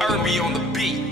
Heard on the beat.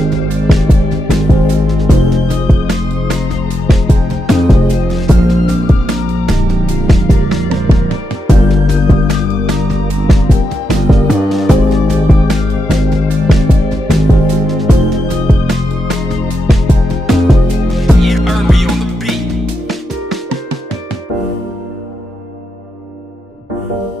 You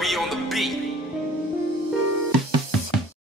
me on the beat.